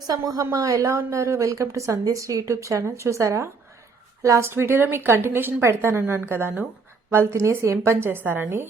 సమూహమా ఎలా ఉన్నారు? Welcome to Sandesh YouTube channel చూసారా? లాస్ట్ వీడియోలో మీకు కంటిన్యూషన్ పెడతానన్నాను కదాను వాళ్ళు తినేసి ఏం పని చేస్తారని.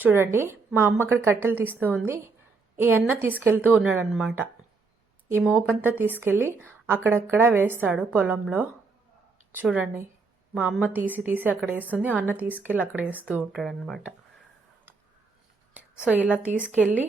చూడండి మా అమ్మ అక్కడ కట్టెలు తీస్తూ ఉంది. ఈ అన్న తీసుకెళ్తూ ఉన్నాడనమాట ఈ మోపంతా తీసుకెళ్ళి అక్కడక్కడ వేస్తాడు పొలంలో. చూడండి మా అమ్మ తీసి తీసి అక్కడ వేస్తుంది ఆ అన్న తీసుకెళ్ళి అక్కడ వేస్తూ ఉంటాడనమాట సో ఇలా తీసుకెళ్ళి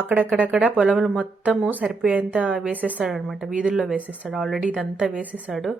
అక్కడక్కడక్కడ పొలంలో మొత్తము సరిపోయేంత వేసేస్తాడు అనమాట వీధుల్లో వేసేస్తాడు. ఆల్రెడీ ఇదంతా వేసేసాడు.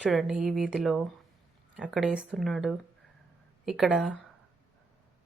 చూడండి ఈ వీధిలో అక్కడ వేస్తున్నాడు. ఇక్కడ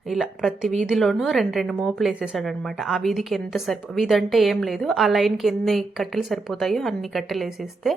ఇలా ప్రతి వీధిలోనూ రెండు రెండు మోపులు వేసేసాడు అనమాట ఆ వీధికి ఎంత సరిపో వీధి అంటే ఏం లేదు. ఆ లైన్కి ఎన్ని కట్టెలు సరిపోతాయో అన్ని కట్టెలు వేసేస్తే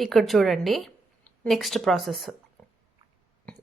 ఇక్కడ చూడండి. నెక్స్ట్ ప్రాసెస్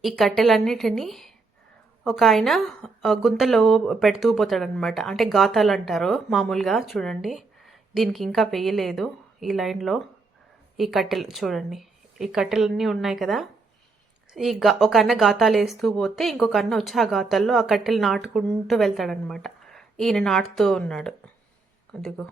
ఈ కట్టెలన్నిటినీ ఒక ఆయన గుంతలో పెడుతూ పోతాడనమాట అంటే గాతాలు అంటారు మామూలుగా చూడండి. దీనికి ఇంకా వేయలేదు ఈ లైన్లో. ఈ కట్టెలు చూడండి. ఈ కట్టెలన్నీ ఉన్నాయి కదా. ఈ గా ఒక అన్న గాతాలు వేస్తూ పోతే ఇంకొక అన్న వచ్చి ఆ గాతాల్లో ఆ కట్టెలు నాటుకుంటూ వెళ్తాడనమాట ఈయన నాటుతూ ఉన్నాడు. అదిగో.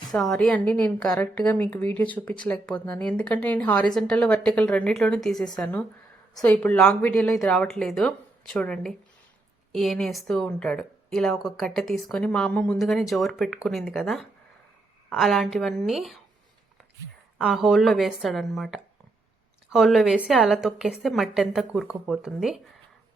సారీ అండి నేను కరెక్ట్గా మీకు వీడియో చూపించలేకపోతున్నాను. ఎందుకంటే నేను హారిజంటల్ వర్టికల్ రెండిట్లోనూ తీసేసాను సో ఇప్పుడు లాంగ్ వీడియోలో ఇది రావట్లేదు. చూడండి. ఏనేస్తూ ఉంటాడు. ఇలా ఒక కట్టె తీసుకొని మా అమ్మ ముందుగానే జోరు పెట్టుకునింది కదా. అలాంటివన్నీ ఆ హోల్లో వేస్తాడనమాట హోల్లో వేసి అలా తొక్కేస్తే మట్టి అంతా కూరుకుపోతుంది.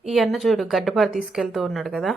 ఈ అన్న చూడు గడ్డపార తీసుకెళ్తూ ఉన్నాడు కదా.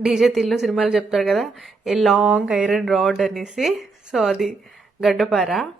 డీజే తిల్లు సినిమాలు చెప్తారు కదా ఏ లాంగ్ ఐరన్ రాడ్ అనేసి. సో అది గడ్డపార.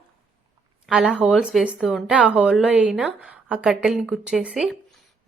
అలా హోల్స్ వేస్తూ ఉంటే ఆ హోల్లో అయినా ఆ కట్టెల్ని కుచ్చేసి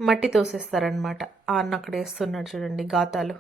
మట్టి తోసేస్తారనమాట ఆ అక్కడ వేస్తున్నాడు చూడండి గాతాలు.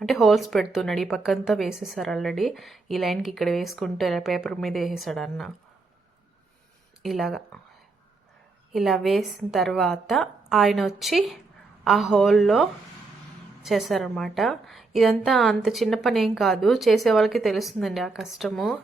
అంటే హోల్స్ పెడుతున్నాడు ఈ పక్కంతా వేసేస్తారు ఆల్రెడీ ఈ లైన్కి ఇక్కడ వేసుకుంటూ ఇలా పేపర్ మీద వేసేసాడు అన్న. ఇలాగా. ఇలా వేసిన తర్వాత ఆయన వచ్చి ఆ హోల్లో చేశారనమాట ఇదంతా అంత చిన్న పని ఏం కాదు చేసే వాళ్ళకి తెలుస్తుందండి ఆ కష్టము.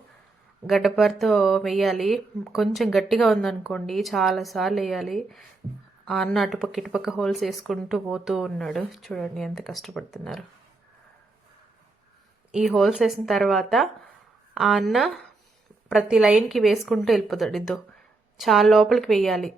గడ్డపారతో వేయాలి. కొంచెం గట్టిగా ఉందనుకోండి చాలాసార్లు వేయాలి. అన్న అటుపక్క ఇటుపక్క హోల్స్ వేసుకుంటూ పోతూ ఉన్నాడు. చూడండి ఎంత కష్టపడుతున్నారు. ఈ హోల్స్ వేసిన తర్వాత ఆ అన్న ప్రతి లైన్కి వేసుకుంటూ వెళ్ళిపోతాడు. ఇద్దో చాలా లోపలికి వేయాలి.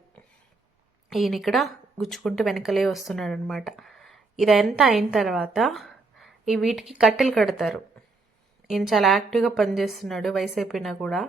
ఈయన ఇక్కడ గుచ్చుకుంటూ వెనకలే వస్తున్నాడు అనమాట ఇదంతా అయిన తర్వాత ఈ వీటికి కట్టెలు కడతారు. ఈయన చాలా యాక్టివ్గా పనిచేస్తున్నాడు. వయసు అయిపోయినా కూడా.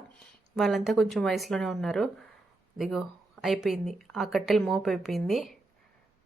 వాళ్ళంతా కొంచెం వయసులోనే ఉన్నారు. ఇదిగో అయిపోయింది. ఆ కట్టెలు మోపు అయిపోయింది.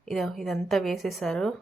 ఇదో ఇదంతా వేసేసారు.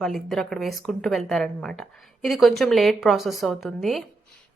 వాళ్ళిద్దరు అక్కడ వేసుకుంటూ వెళ్తారనమాట ఇది కొంచెం లేట్ ప్రాసెస్ అవుతుంది.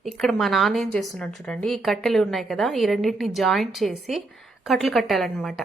ఇక్కడ మా నాన్న ఏం చేస్తున్నాడు చూడండి. ఈ కట్టెలు ఉన్నాయి కదా ఈ రెండింటిని జాయింట్ చేసి కట్టలు కట్టాలన్నమాట.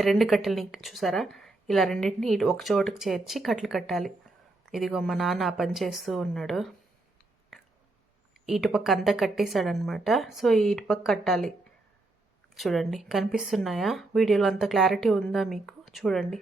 రెండు కట్టెలని చూసారా? ఇలా రెండింటిని ఒక చోటుకి చేర్చి కట్టలు కట్టాలి. ఇదిగో మా నాన్న ఆ పని చేస్తూ ఉన్నాడు. ఇటుపక్క అంతా కట్టేశాడనమాట సో ఈ ఇటుపక్క కట్టాలి. చూడండి కనిపిస్తున్నాయా? వీడియోలో అంత క్లారిటీ ఉందా మీకు? చూడండి.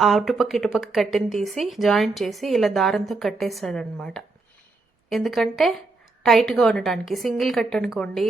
ఆ అటుపక్క ఇటుపక్క కట్టెని తీసి జాయింట్ చేసి ఇలా దారంతో కట్టేస్తాడనమాట ఎందుకంటే టైట్గా ఉండటానికి సింగిల్ కట్ అనుకోండి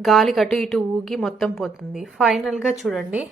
గాలి కట్టు ఇటు ఊగి మొత్తం పోతుంది. ఫైనల్గా చూడండి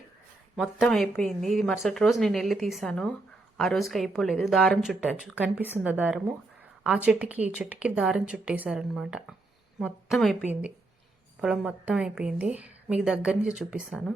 మొత్తం అయిపోయింది. ఇది మరుసటి రోజు నేను వెళ్ళి తీసాను ఆ రోజుకి అయిపోలేదు. దారం చుట్టాచ్చు కనిపిస్తుందా దారము? ఆ చెట్టుకి ఈ చెట్టుకి దారం చుట్టేశారనమాట మొత్తం అయిపోయింది. పొలం మొత్తం అయిపోయింది. మీకు దగ్గర నుంచి చూపిస్తాను.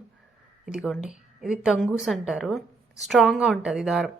ఇదిగోండి. ఇది తంగూస్ అంటారు. స్ట్రాంగ్గా ఉంటుంది దారం.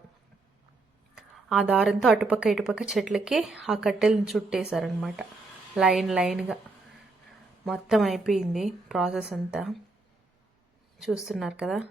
ఆ దారంతో అటుపక్క ఇటుపక్క చెట్లకి ఆ కట్టెలను చుట్టేశారనమాట లైన్ లైన్గా. మొత్తం అయిపోయింది ప్రాసెస్ అంతా. చూస్తున్నారు కదా?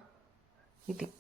ఇది.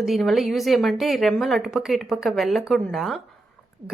దీనివల్ల యూజ్ ఏమంటే ఈ రెమ్మలు అటుపక్క ఇటుపక్క వెళ్ళకుండా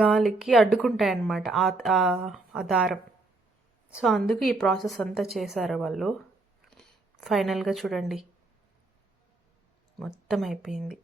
గాలికి అడ్డుకుంటాయన్నమాట ఆ- ఆ దారం. సో అందుకు ఈ ప్రాసెస్ అంతా చేశారు వాళ్ళు. ఫైనల్గా చూడండి. మొత్తం అయిపోయింది.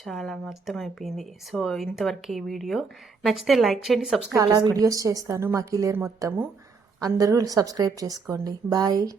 చాలా మొత్తం అయిపోయింది. సో ఇంతవరకు ఈ వీడియో నచ్చితే లైక్ చేయండి సబ్స్క్రైబ్ చాలా వీడియోస్ చేస్తాను మా కిలియర్ మొత్తము. అందరూ సబ్స్క్రైబ్ చేసుకోండి. బాయ్.